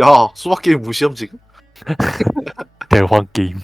야 수박 게임 무시함 지금? 대황 게임.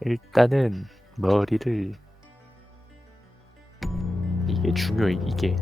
일단은 머리를 이게 중요해 이게.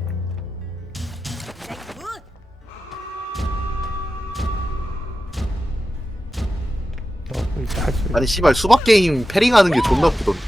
어, 이제 할수 아니 씨발 수박 게임 패링하는 게 존나 웃기던데.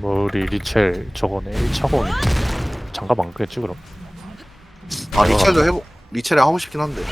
머리 리첼 저거네 1차원 장갑 안 끄겠지 그럼? 아 리첼도 해보 리첼에 하고 싶긴 한데.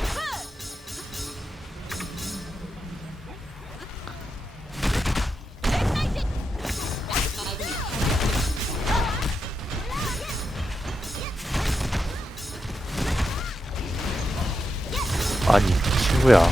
아니 친구야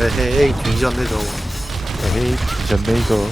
에헤이 뒤졌네 저거. 에이 뒤졌네 이거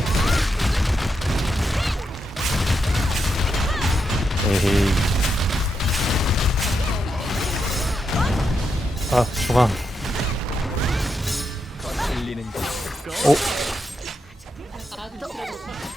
에헤이 아 중앙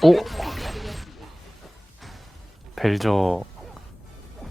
오? 오? 벨저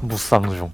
무쌍 중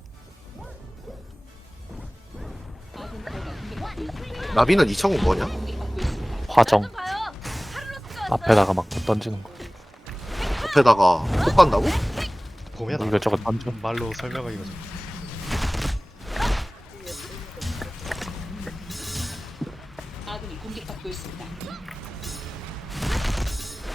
나비는 2차원 뭐냐? 화정 앞에다가 막 던지는 거 앞에다가 못 간다고? 보면 이것저것 던져 말로 설명하기가 좀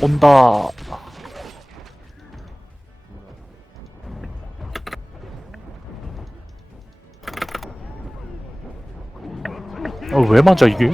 온다 어, 왜 맞아 이게?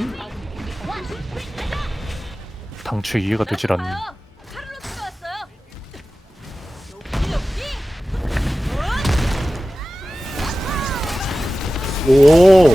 당최 이해가 되질 않네. 오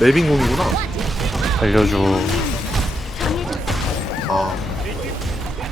멜빈공이구나. 알려줘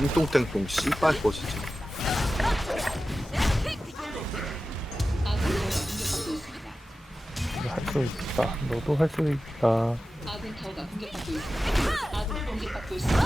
띵똥땡똥 씨발 거 진짜. 할 수 있다 너도 할 수 있다 공격받고 있습니다. 공격받고 있습니다.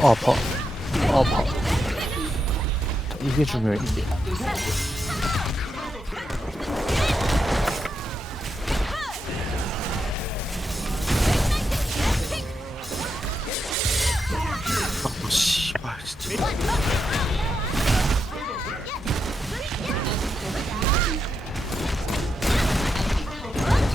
아, 아파 아, 아파 이게 중요해 이게 아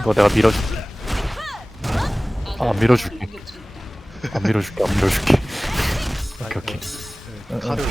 이거 내가 밀어줄게 아 밀어줄게. 안 밀어줄게 안 밀어줄게 오케이 오케이 네, 칼을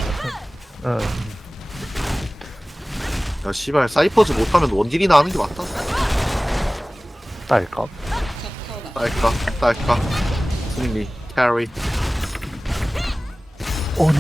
응. 야 씨발 사이퍼즈 못하면 원딜이나 하는 게 맞다. 딸까? 딸까 딸까. 승리 캐리. 아니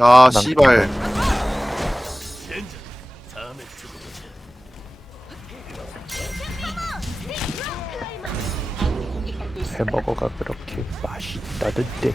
야 씨발. 햄버거가 그렇게 맛있다던데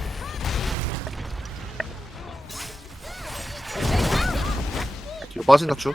뒤로 빠진다 쭉.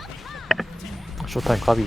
쇼타임 까비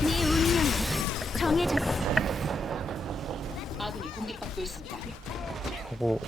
네 운명은 정해졌어. 아군이 공격받고 있습니다. 하고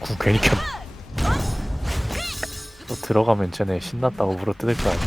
구 괜히 켰. 또 들어가면 쟤네 신났다고 물어 뜯을 거 아니야.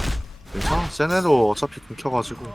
괜찮아. 쟤네도 어차피 끊겨가지고.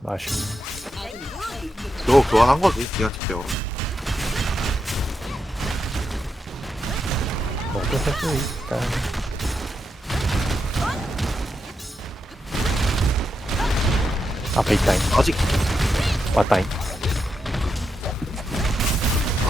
맛있. 너 교환한 거지 페어. 너도 할수 있다. 앞에 있다잉. 아직 왔다잉.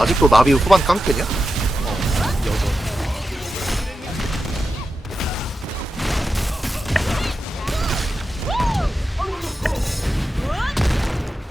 아직도 나비 후반 깡패냐? 어, 여전.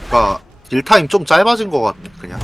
그니까, 딜타임 좀 짧아진 것 같아 그냥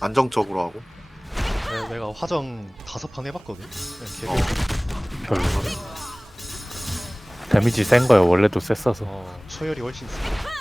안정적으로 하고 내- 내가 화정 다섯 판 해봤거든. 그냥 개별. 별로. 데미지 센 거야 원래도 셌어서. 어, 초열이 훨씬 세.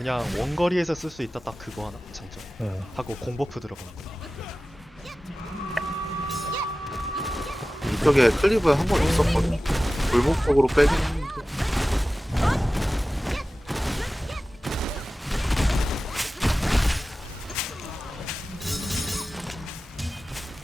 그냥 원거리에서 쓸 수 있다 딱 그거 하나 장점. 응. 하고 공버프 들어가는 거. 이쪽에 클리브에 한번 있었거든 골목적으로 빼긴 했는데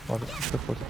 어렸을 때보다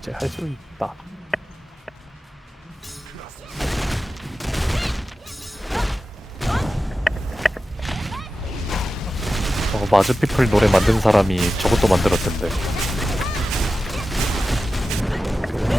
이제 할 수 있다. 저거 마즈피플 노래 만든 사람이 저것도 만들었던데.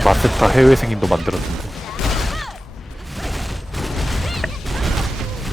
마스타 해외 생인도 만들었던데.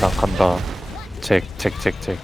난 간다. 잭, 잭, 잭, 잭.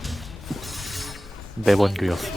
네번 교였어.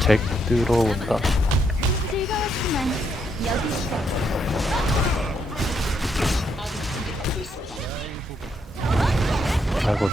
잭 들어온다. 잘한가?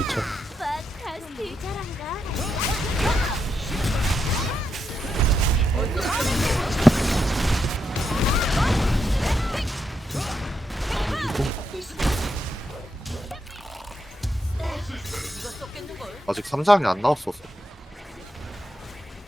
아직 3장이 안 나왔었어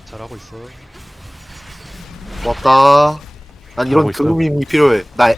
잘하고 있어. 고맙다 난 이런 하고 있어요. 드루밈이 필요해 나,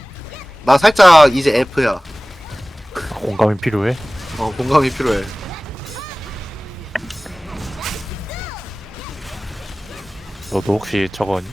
나 살짝 이제 F야 아, 공감이 필요해? 어 공감이 필요해 너도 혹시 저건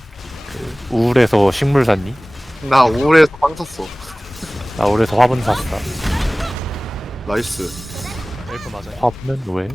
그 우울해서 식물 샀니? 나 우울해서 빵 샀어 나 우울해서 화분 샀어. 나이스 엘프 맞아요. 화분은 왜?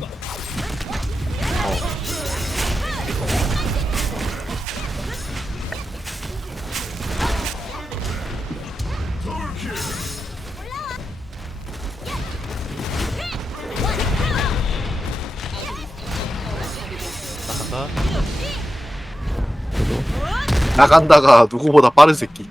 나간다가 누구보다 빠른 새끼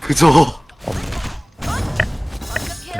그저 없네.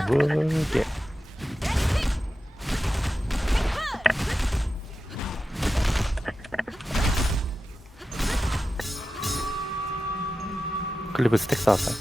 무게. 클리브 스택 쌓았어.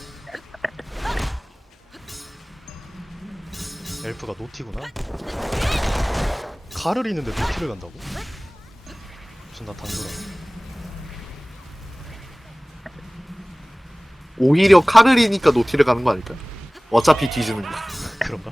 엘프가 노티구나. 칼을 있는데 노티를 간다고? 존나 단돌아. 오히려 카를이니까 노티를 가는 거 아닐까? 어차피 뒤지는 거 그런가?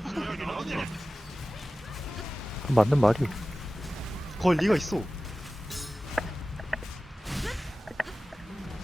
맞는 말이오. 거의 리가 있어.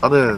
나는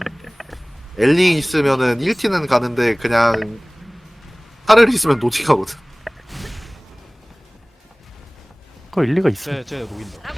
엘리 있으면은 1티는 가는데 그냥 카를 있으면 노티 가거든 그거 일리가 있어. 쟤, 쟤 녹인다.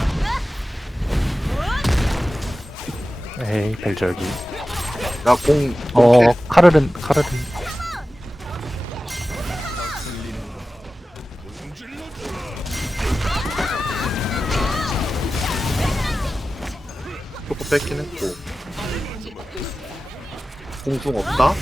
에이 벨저기. 나공 어 카르른 카르른. 조금 뺏긴 했고. 공중 없다?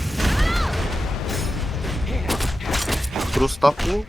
브루스 땄고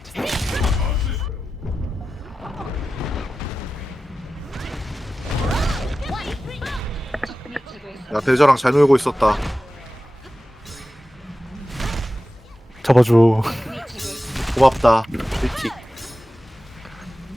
야 대저랑 잘 놀고 있었다 잡아줘. 고맙다 일틱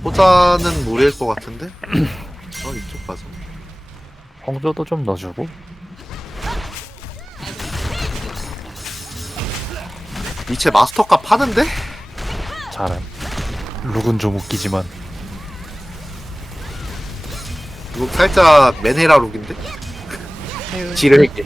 호자는 무리일 것 같은데? 어 이쪽 가서 홍조도 좀 넣어주고. 이체 마스터값 파는데? 잘한. 룩은 좀 웃기지만 이거 살짝 메네라 룩인데? 지르게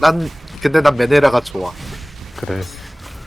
난 근데 난 메네라가 좋아 그래.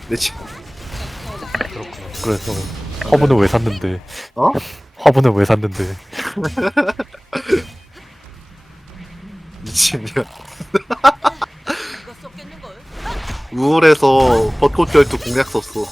내 친. 그렇구나. 그래서 화분을 왜 샀는데? 어? 화분을 왜 샀는데? 미친년 우울해서 벚꽃 결투 공략 썼어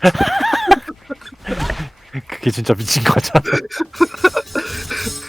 그게 진짜 미친 거잖아.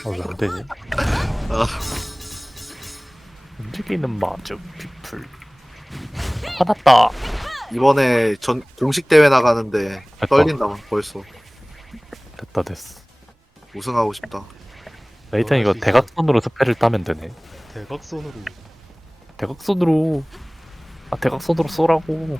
어 왜안 되지? 아. 움직이는 마주 피플. 화났다. 이번에 전 공식 대회 나가는데 됐다. 떨린다 벌써 됐다 됐어. 우승하고 싶다. 레이튼 이거 할수 있어. 대각선으로 스펠을 따면 되네. 대각선으로 대각선으로 아 대각선으로 쏘라고.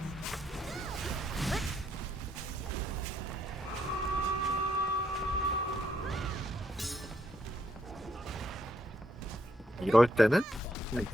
이럴 때는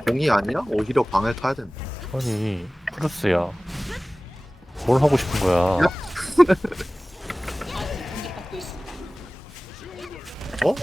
공이 아니라 오히려 방을 타야 된다. 아니 프루스야. 뭘 하고 싶은 거야? 어?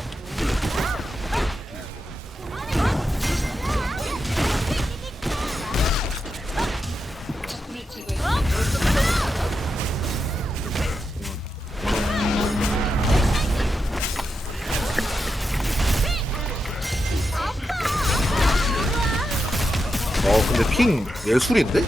핑 예술인데?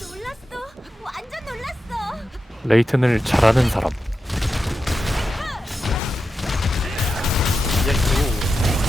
놀랐어. 완전 놀랐어. 레이튼을 잘하는 사람.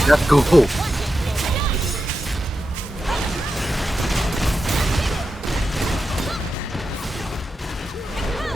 야 그거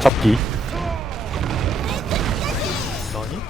잡기. 나니?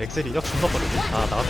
엑셀 이력 존나 빠르네 아 나비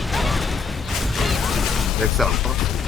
넥스 안 타.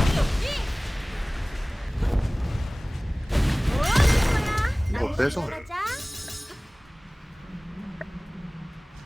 빼서.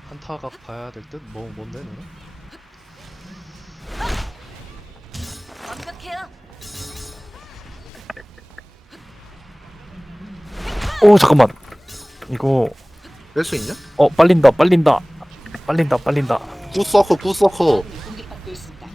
한타각 봐야 될 듯? 뭐 뭔데 너는? 완벽해요. 오 잠깐만. 이거 뺄 수 있냐? 어 빨린다 빨린다 빨린다 빨린다. 굿서커 굿서커 있습니다.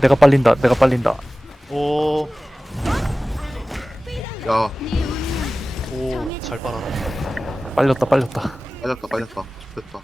내가 빨린다 내가 빨린다. 오, 야 오, 잘 빨아라. 빨렸다 빨렸다. 빨렸다 빨렸다 됐다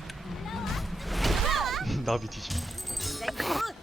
나비 뒤집.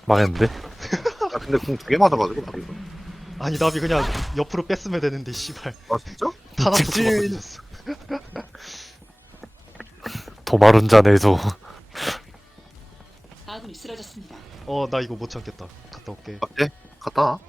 망했는데? 야 근데 궁 두 개 맞아가지고 나비가 아니 나비 그냥 옆으로 뺐으면 되는데 씨발 아 진짜? 타나서 직진. 도망가졌어. 도마룬자 내조. 아군이 쓰러졌습니다. 어, 나 이거 못 참겠다. 갔다 올게. 맞게? 갔다 와.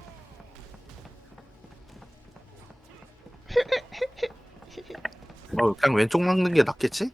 어, 그냥 왼쪽 막는 게 낫겠지?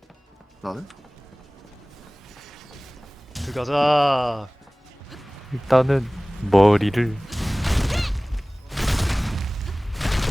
나는? 들어가자. 일단은 머리를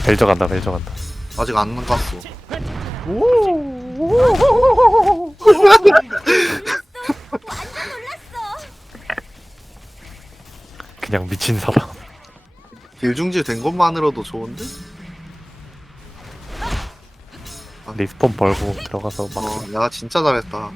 벨저 간다 벨저 간다. 아직 안 갔어. 그냥 미친 사람. 딜중지 된 것만으로도 좋은데? 리스폰 벌고 들어가서 막 어, 야 진짜 잘했다.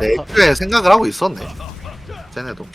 내 애초에 생각을 하고 있었네. 쟤네도.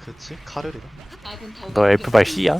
그렇지? 타워가 너 F발 C야?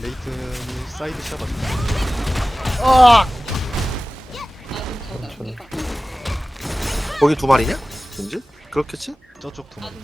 레이튼이 사이드 타워가 공격받고 있습니다. 거기 두 마리냐? 왠지? 그렇겠지? 저쪽 두 마리.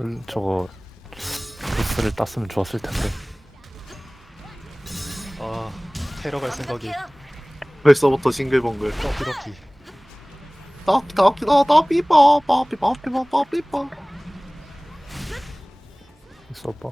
음, 저거 브루스를 땄으면 좋았을 텐데. 아, 테러 갈 생각이 벌써부터 싱글벙글. 떡기 떡기 더 떡비버 뻐비버 삐버 뻐비버. 있어봐.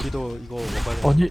우리도 이거 먹어야 돼. 아니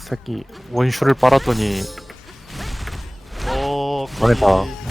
새끼 원슈를 빨았더니 어, 망했다.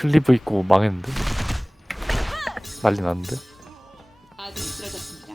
클리브 있고 망했는데 난리 났는데 아군이 쓰러졌습니다.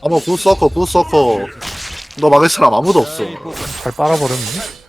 어머 굿서커 굿서커. 너 막을 사람 아무도 없어. 잘 빨아버렸네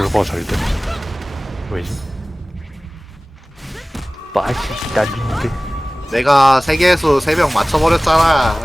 결과 잘돼 왜지? 맛이 날리는데 내가 세계에서 세 명 맞춰버렸잖아.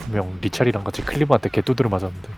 분명 리찰이랑 같이 클리브한테 개두드려 맞았는데